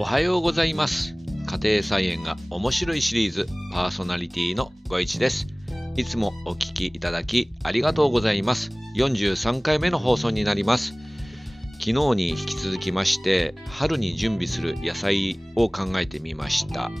おはようございます。家庭菜園が面白いシリーズパーソナリティのご一です。いつもお聞きいただきありがとうございます。43回目の放送になります。昨日に引き続きまして春に準備する野菜を考えてみました。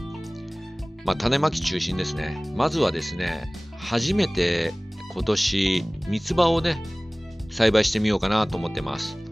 まあ、種まき中心ですね。まずはですね初めて今年三つ葉をね栽培してみようかなと思ってます。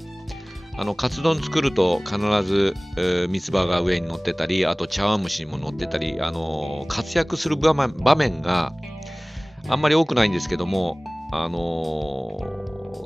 あのカツ丼作ると必ず、えー、三つ葉が上に乗ってたりあと茶碗蒸しにも乗ってたり、あのー、活躍する場面があんまり多くないんですけども、あの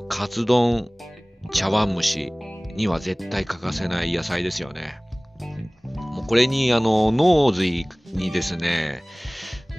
ー、カツ丼茶碗蒸しには絶対欠かせない野菜ですよね。もうこれにあの脳髄にですね、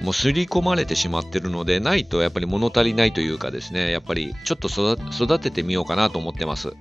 もう刷り込まれてしまってるので、ないとやっぱり物足りないというかですね、やっぱりちょっと育ててみようかなと思ってます。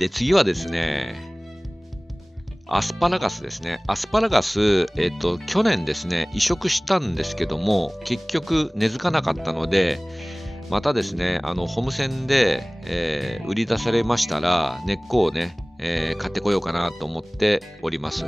で、次はですね、アスパラガスですね。アスパラガス、えっ、と、去年ですね、移植したんですけども、結局根付かなかったので、またですね、あの、ホームセンで、えー、売り出されましたら、根っこをね、えー、買ってこようかなと思っております。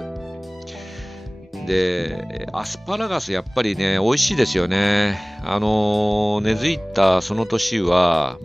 で、アスパラガスやっぱりね、美味しいですよね。あの、根付いたその年は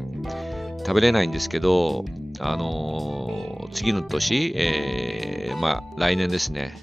食べれないんですけど、あのー、次の年、えー、まあ、来年ですね、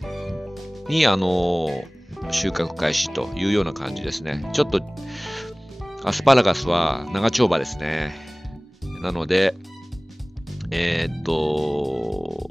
に、あのー、収穫開始というような感じですね。ちょっと、アスパラガスは長丁場ですね。なので、え、っと、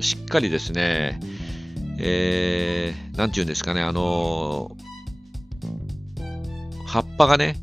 しっかりですね、えー、なんて言うんですかね、あの葉っぱがね、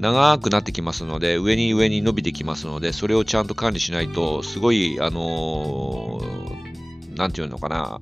長くなってきますので、上に上に伸びてきますので、それをちゃんと管理しないと、すごい、あのー、なんていうのかな、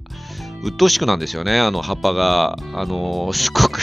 鬱陶しくなんですよね、あの葉っぱが、あのー、すごく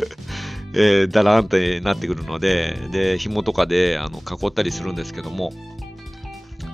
えー、だらんってなってくるので、で、紐とかであの囲ったりするんですけども、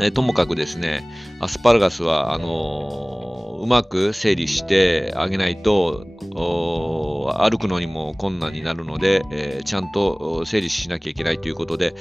えー、ともかくですね、アスパラガスは、あのー、うまく整理してあげないと、歩くのにも困難になるので、えー、ちゃんと整理しなきゃいけないということで、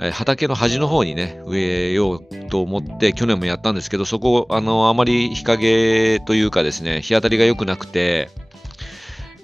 え、畑の端の方にね、植えようと思って、去年もやったんですけど、そこ、あの、あまり日陰というかですね、日当たりが良くなくて、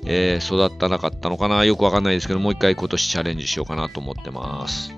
えー、育たなかったのかなよくわかんないですけど、もう一回今年チャレンジしようかなと思ってます。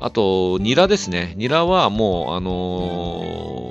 あと、ニラですね。ニラはもう、あのー、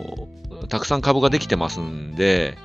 たくさん株ができてますんで、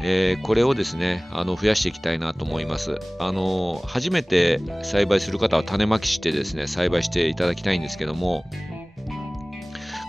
えー、これをですね、あの増やしていきたいなと思います。あの初めて栽培する方は種まきしてですね、栽培していただきたいんですけども、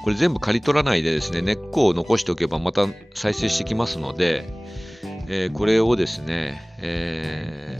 これ全部刈り取らないでですね、根っこを残しておけばまた再生してきますので、えー、これをですね、え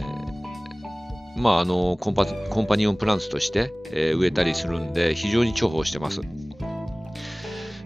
ー、まあ、あのコンパ、コンパニオンプランツとして、え、植えたりするんで、非常に重宝してます。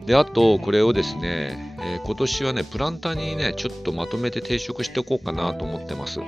で、あと、これをですね、えー、今年はね、プランターにね、ちょっとまとめて定食しておこうかなと思ってます。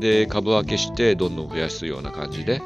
で、株分けして、どんどん増やすような感じで、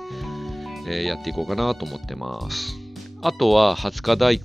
えー、やっていこうかなと思ってます。あとは、20日大根。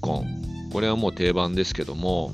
これはもう定番ですけども、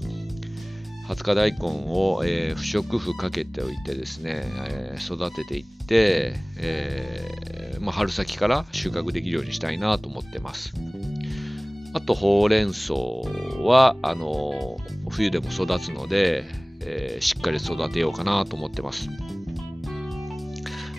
20日大根を、えー、不織布かけておいてですね、えー、育てていって、えー、まあ、春先から収穫できるようにしたいなと思ってます。あと、ほうれん草は、あの冬でも育つので、えしっかり育てようかなと思ってます。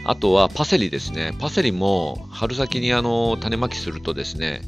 あとはパセリですね。パセリも春先にあの種まきするとですね、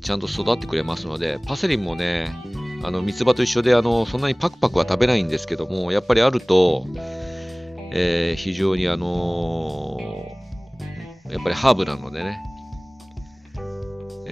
ちゃんと育ってくれますので、パセリもね、あの三つ葉と一緒であのそんなにパクパクは食べないんですけどもやっぱりあると、えー、非常にあのー、やっぱりハーブなのでね、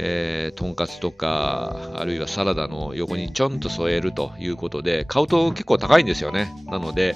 えー、とんかつとかあるいはサラダの横にちょんと添えるということで買うと結構高いんですよね。なので、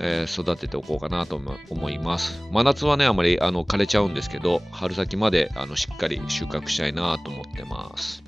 えー、育てておこうかなと思います。真夏はねあまりあの枯れちゃうんですけど春先まであのしっかり収穫したいなと思ってます。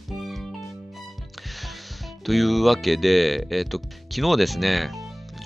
というわけで、えっ、ー、と、昨日ですね、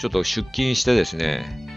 ちょっと出勤してですね、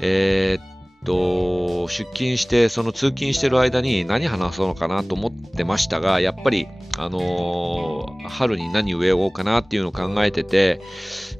えー、っと、出勤して、その通勤してる間に何話そうかなと思ってましたが、やっぱり、あのー、春に何植えようかなっていうのを考えてて、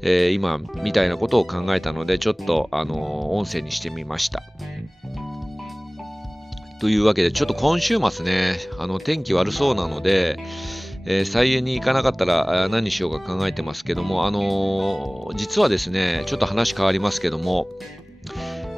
えー、今、みたいなことを考えたので、ちょっと、あの音声にしてみました。というわけで、ちょっと今週末ね、あの天気悪そうなので、えー、菜園に行かなかったら何しようか考えてますけども、あのー、実はですね、ちょっと話変わりますけども、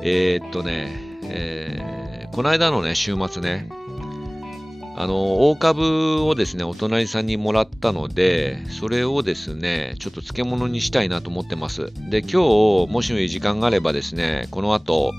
えー、っとね、えー、この間のね、週末ね、あの、大株をですね、お隣さんにもらったので、それをですね、ちょっと漬物にしたいなと思ってます。で、今日、もしもいい時間があればですね、この後、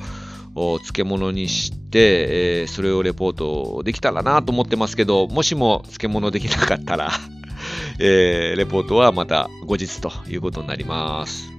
漬物にして、えー、それをレポートできたらなと思ってますけど、もしも漬物できなかったら えー、レポートはまた後日ということになります。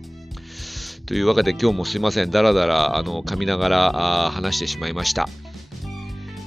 というわけで今日もすいません、だらだらあの噛みながら話してしまいました。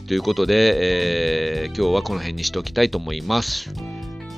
ということで、えー、今日はこの辺にしておきたいと思います。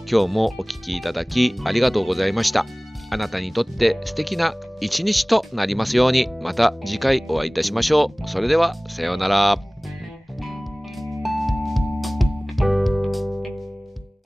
今日もお聴きいただきありがとうございました。あなたにとって素敵な一日となりますように、また次回お会いいたしましょう。それでは、さようなら。